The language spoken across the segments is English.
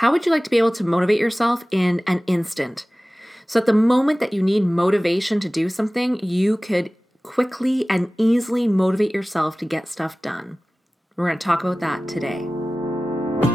How would you like to be able to motivate yourself in an instant? So, at the moment that you need motivation to do something, you could quickly and easily motivate yourself to get stuff done. We're going to talk about that today.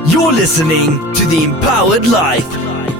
You're listening to The Empowered Life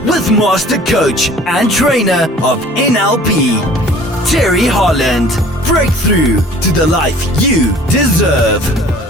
with Master Coach and Trainer of NLP, Terry Holland. Breakthrough to the life you deserve.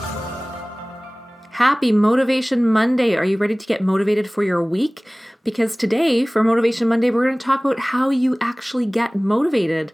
Happy Motivation Monday. Are you ready to get motivated for your week? Because today, for Motivation Monday, we're going to talk about how you actually get motivated.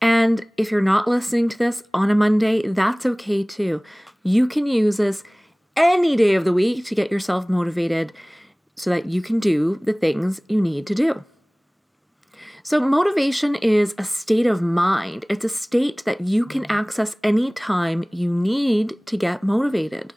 And if you're not listening to this on a Monday, that's okay too. You can use this any day of the week to get yourself motivated so that you can do the things you need to do. So, motivation is a state of mind. It's a state that you can access anytime you need to get motivated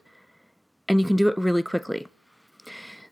and you can do it really quickly.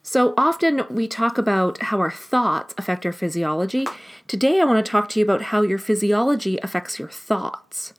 So often we talk about how our thoughts affect our physiology. Today I want to talk to you about how your physiology affects your thoughts.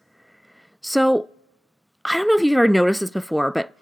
So I don't know if you've ever noticed this before, but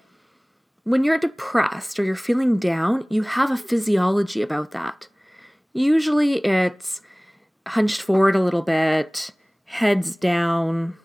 when you're depressed or you're feeling down, you have a physiology about that. Usually it's hunched forward a little bit, heads down,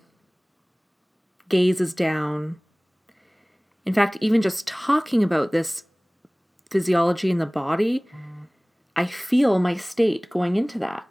gaze is down, in fact, even just talking about this physiology in the body, I feel my state going into that.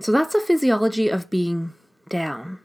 So that's a physiology of being down.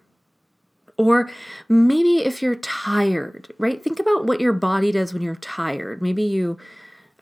Or maybe if you're tired, right? Think about what your body does when you're tired. Maybe you,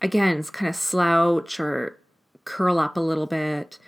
again, kind of slouch or curl up a little bit.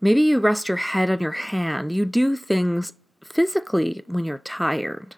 Maybe you rest your head on your hand. You do things physically when you're tired.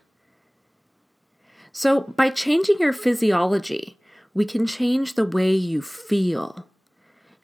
So, by changing your physiology, we can change the way you feel.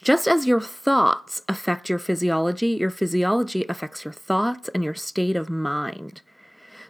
Just as your thoughts affect your physiology, your physiology affects your thoughts and your state of mind.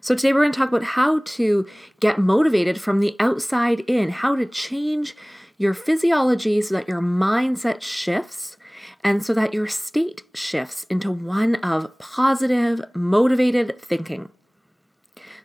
So, today we're going to talk about how to get motivated from the outside in, how to change your physiology so that your mindset shifts and so that your state shifts into one of positive, motivated thinking.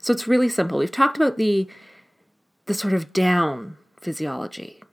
So it's really simple. We've talked about the the sort of down physiology,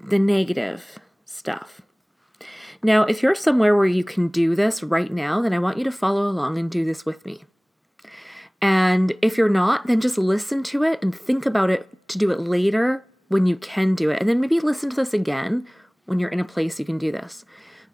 the negative stuff. Now, if you're somewhere where you can do this right now, then I want you to follow along and do this with me. And if you're not, then just listen to it and think about it to do it later when you can do it. And then maybe listen to this again when you're in a place you can do this.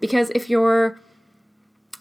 Because if you're,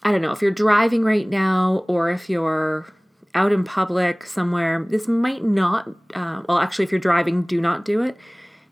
I don't know, if you're driving right now or if you're out in public somewhere, this might not, uh, well, actually, if you're driving, do not do it.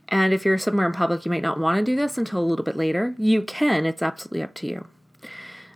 And if you're somewhere in public, you might not want to do this until a little bit later. You can, it's absolutely up to you.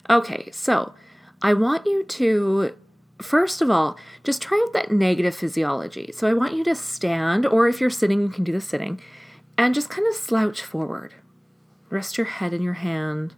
Okay, so I want you to, first of all, just try out that negative physiology. So I want you to stand, or if you're sitting, you can do the sitting, and just kind of slouch forward. Rest your head in your hand,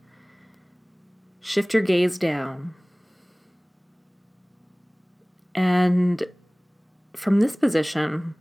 shift your gaze down. And from this position,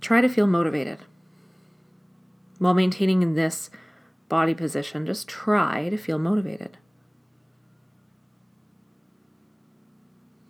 try to feel motivated while maintaining in this body position. Just try to feel motivated.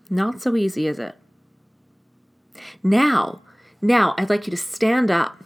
Not so easy, is it? Now, now I'd like you to stand up,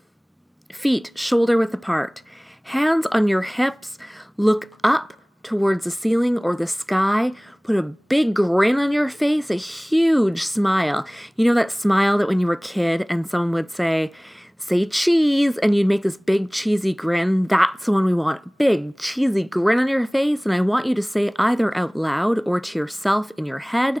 feet shoulder width apart, hands on your hips, look up towards the ceiling or the sky Put a big grin on your face, a huge smile. You know that smile that when you were a kid and someone would say, say cheese, and you'd make this big cheesy grin. That's the one we want. Big cheesy grin on your face. And I want you to say either out loud or to yourself in your head.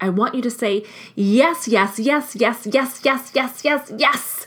I want you to say, yes, yes, yes, yes, yes, yes, yes, yes, yes.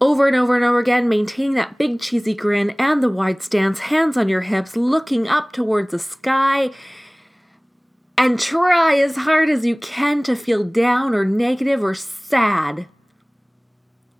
Over and over and over again, maintaining that big cheesy grin and the wide stance, hands on your hips, looking up towards the sky and try as hard as you can to feel down or negative or sad.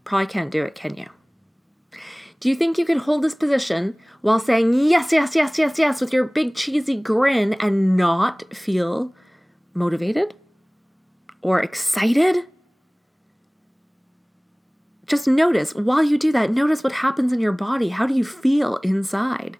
Probably can't do it, can you? Do you think you can hold this position while saying yes, yes, yes, yes, yes with your big cheesy grin and not feel motivated or excited? Just notice while you do that, notice what happens in your body. How do you feel inside?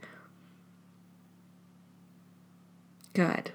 Good.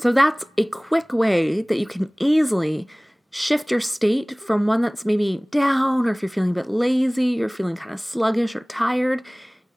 So that's a quick way that you can easily shift your state from one that's maybe down, or if you're feeling a bit lazy, you're feeling kind of sluggish or tired,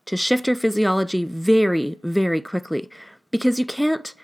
to shift your physiology very, very quickly. Because you can't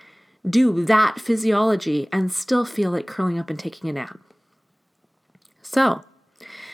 do that physiology and still feel like curling up and taking a nap. So,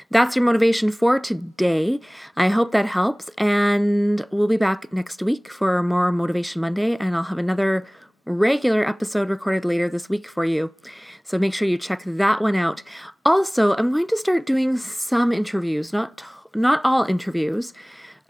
that's your motivation for today. I hope that helps, and we'll be back next week for more Motivation Monday, and I'll have another regular episode recorded later this week for you. So make sure you check that one out. Also, I'm going to start doing some interviews, not not all interviews,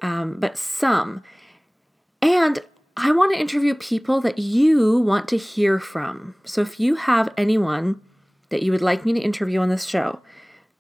um, but some. And I want to interview people that you want to hear from. So if you have anyone that you would like me to interview on this show,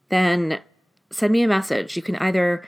then send me a message. You can either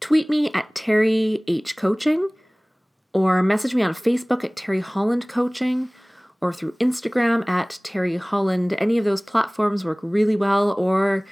tweet me at Terry H Coaching or message me on Facebook at Terry Holland Coaching or through Instagram at Terry Holland. Any of those platforms work really well or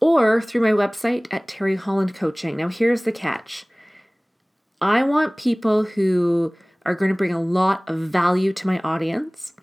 or through my website at Terry Holland Coaching. Now here's the catch. I want people who are going to bring a lot of value to my audience.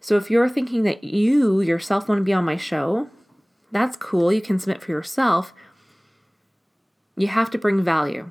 So if you're thinking that you yourself want to be on my show, that's cool. You can submit for yourself. You have to bring value.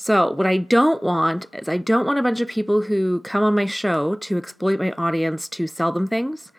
So, what I don't want is I don't want a bunch of people who come on my show to exploit my audience to sell them things.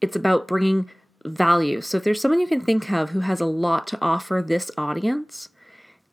It's about bringing value. So, if there's someone you can think of who has a lot to offer this audience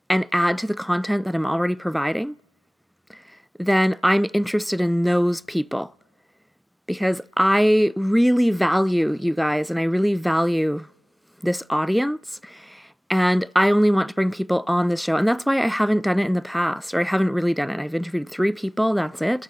and add to the content that I'm already providing, then I'm interested in those people because I really value you guys and I really value this audience. And I only want to bring people on this show. And that's why I haven't done it in the past, or I haven't really done it. I've interviewed three people, that's it,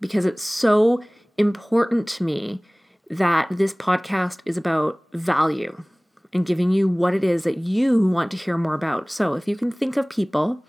because it's so important to me that this podcast is about value and giving you what it is that you want to hear more about. So if you can think of people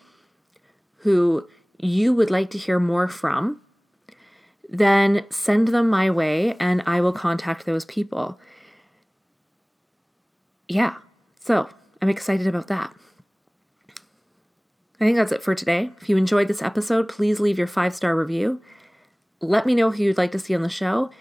who you would like to hear more from, then send them my way and I will contact those people. Yeah, so I'm excited about that. I think that's it for today. If you enjoyed this episode, please leave your five star review. Let me know who you'd like to see on the show.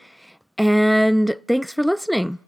And thanks for listening.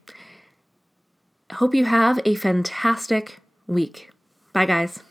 Hope you have a fantastic week. Bye, guys.